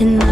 and